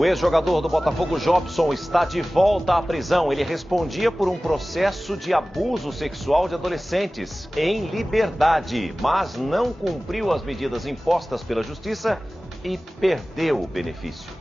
O ex-jogador do Botafogo Jobson está de volta à prisão. Ele respondia por um processo de abuso sexual de adolescentes em liberdade, mas não cumpriu as medidas impostas pela justiça e perdeu o benefício.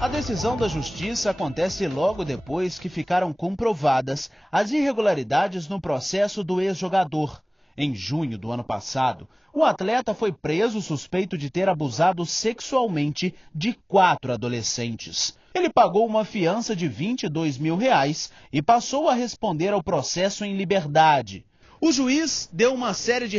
A decisão da justiça acontece logo depois que ficaram comprovadas as irregularidades no processo do ex-jogador. Em junho do ano passado, o atleta foi preso suspeito de ter abusado sexualmente de quatro adolescentes. Ele pagou uma fiança de 22 mil reais e passou a responder ao processo em liberdade. O juiz deu uma série de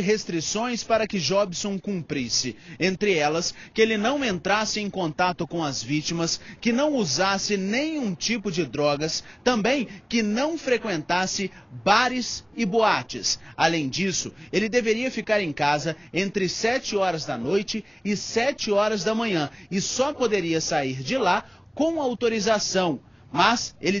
restrições para que Jobson cumprisse, entre elas que ele não entrasse em contato com as vítimas, que não usasse nenhum tipo de drogas, também que não frequentasse bares e boates. Além disso, ele deveria ficar em casa entre 7 horas da noite e 7 horas da manhã e só poderia sair de lá com autorização. Mas ele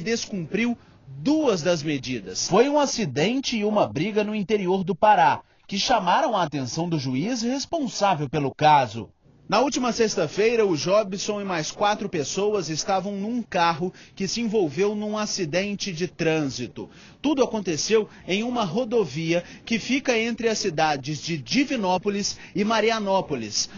descumpriu duas das medidas. Foi um acidente e uma briga no interior do Pará, que chamaram a atenção do juiz responsável pelo caso. Na última sexta-feira, o Jobson e mais quatro pessoas estavam num carro que se envolveu num acidente de trânsito. Tudo aconteceu em uma rodovia que fica entre as cidades de Divinópolis e Marianópolis,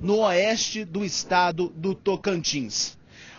no oeste do estado do Tocantins.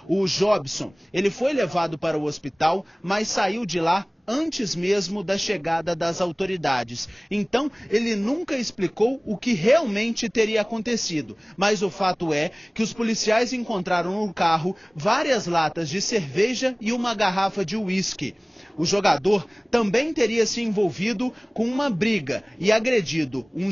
O Jobson, ele foi levado para o hospital, mas saiu de lá antes mesmo da chegada das autoridades. Então, ele nunca explicou o que realmente teria acontecido. Mas o fato é que os policiais encontraram no carro várias latas de cerveja e uma garrafa de uísque. O jogador também teria se envolvido com uma briga e agredido um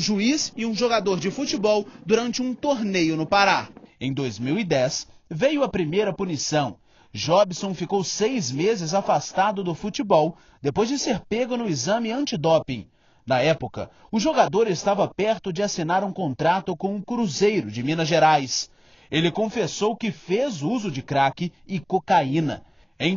juiz e um jogador de futebol durante um torneio no Pará. Em 2010, veio a primeira punição. Jobson ficou seis meses afastado do futebol depois de ser pego no exame antidoping. Na época, o jogador estava perto de assinar um contrato com o um Cruzeiro de Minas Gerais. Ele confessou que fez uso de crack e cocaína. Em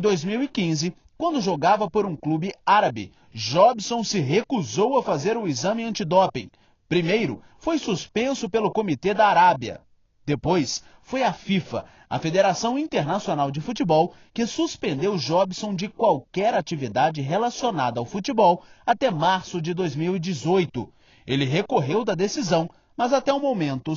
2015, quando jogava por um clube árabe, Jobson se recusou a fazer o exame antidoping. Primeiro, foi suspenso pelo Comitê da Arábia. Depois, foi a FIFA, a Federação Internacional de Futebol, que suspendeu Jobson de qualquer atividade relacionada ao futebol até março de 2018. Ele recorreu da decisão, mas até o momento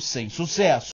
sem sucesso.